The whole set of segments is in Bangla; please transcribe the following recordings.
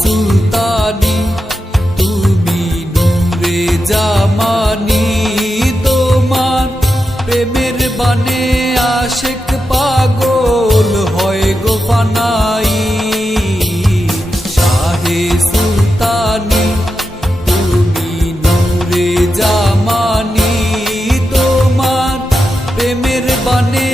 Assim, sintodi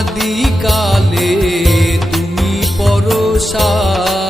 অনাদিকালে তুমি পরশামি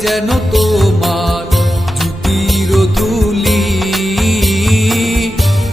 যেন তোমার জুতির ধুলি।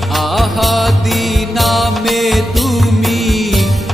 আহাদি নামে তুমি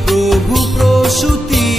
প্রভু প্রসূতি।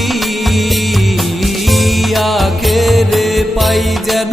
আখেরে পাই যেন